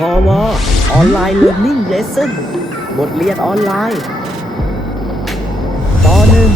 พอวออนไลน์เรียน i ่งเลสเซ่นบทเรียนออนไลน์ตอนหนึ่ง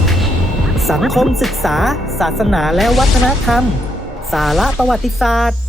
สังคมศึกษา ศาสนาและวัฒนธรรม สาระประวัติศาสตร์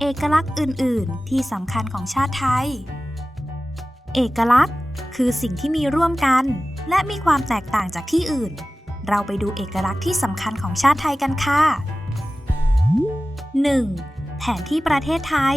เอกลักษณ์อื่น ๆ ที่สำคัญของชาติไทย เอกลักษณ์คือสิ่งที่มีร่วมกัน และมีความแตกต่างจากที่อื่น เราไปดูเอกลักษณ์ที่สำคัญของชาติไทยกันค่ะ 1. แผนที่ประเทศไทย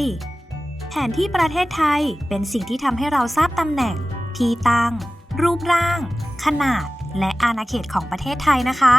แผนที่ประเทศไทยเป็นสิ่งที่ทำให้เราทราบตำแหน่ง ที่ตั้ง รูปร่าง ขนาด และอาณาเขตของประเทศไทยนะคะ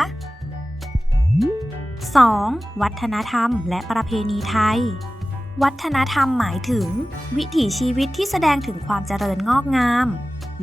2. วัฒนธรรมและประเพณีไทย วัฒนธรรมหมายถึง วิถีชีวิตที่แสดงถึงความเจริญงอกงาม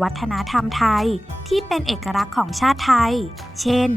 วัฒนธรรมไทยที่เป็นเอกลักษณ์ของชาติไทย เช่น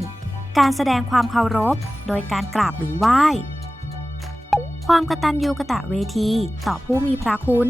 การแสดงความเคารพ โดยการกราบหรือไหว้ ความกตัญญูกะตะเวทีต่อผู้มีพระคุณ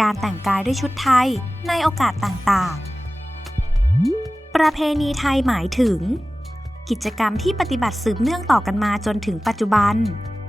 การแต่งกายด้วยชุดไทยในโอกาสต่างๆ ประเพณีไทยหมายถึง กิจกรรมที่ปฏิบัติสืบเนื่องต่อกันมาจนถึงปัจจุบัน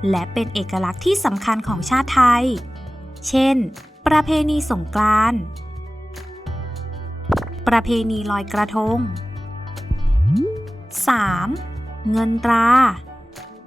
และเป็นเอกลักษณ์ที่สำคัญของชาติไทย เช่น ประเพณีสงกรานต์ ประเพณีลอยกระทง 3. เงินตรา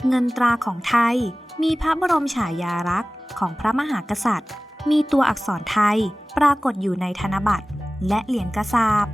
เงินตราของไทยมีพระบรมฉายาลักษณ์ของพระมหากษัตริย์ มีตัวอักษรไทยปรากฏอยู่ในธนบัตรและเหรียญกระสาบ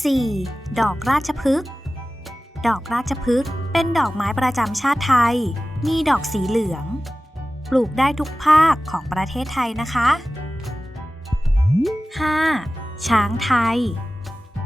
4. ดอกราชพฤกษ์ดอกราชพฤกษ์เป็นดอกไม้ประจำชาติไทย มีดอกสีเหลือง ปลูกได้ทุกภาคของประเทศไทยนะคะ 5. ช้างไทย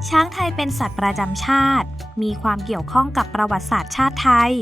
ช้างไทยเป็นสัตว์ประจำชาติ มีความเกี่ยวข้องกับประวัติศาสตร์ชาติไทย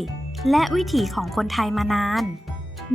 และวิถีของคนไทยมานาน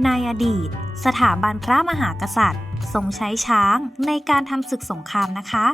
ในอดีต สถาบันพระมหากษัตริย์ ทรงใช้ช้างในการทำศึกสงครามนะคะ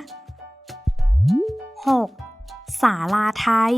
6. ศาลาไทย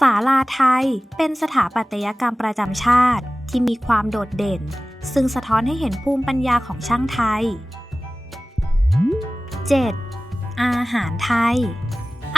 ศาลาไทยเป็นสถาปัตยกรรมประจำชาติที่มีความโดดเด่น ซึ่งสะท้อนให้เห็นภูมิปัญญาของช่างไทย 7. อาหารไทย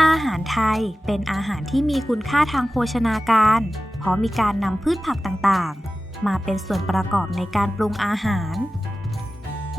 อาหารไทยเป็นอาหารที่มีคุณค่าทางโภชนาการ เพราะมีการนำพืชผักต่างๆ มาเป็นส่วนประกอบในการปรุงอาหาร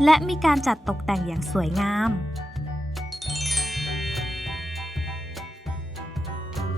และมีการจัดตกแต่งอย่างสวยงาม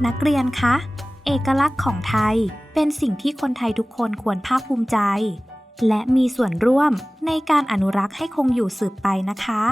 นักเรียนคะ เอกลักษณ์ของไทยเป็นสิ่งที่คนไทยทุกคนควรภาคภูมิใจ และมีส่วนร่วมในการอนุรักษ์ให้คงอยู่สืบไปนะคะ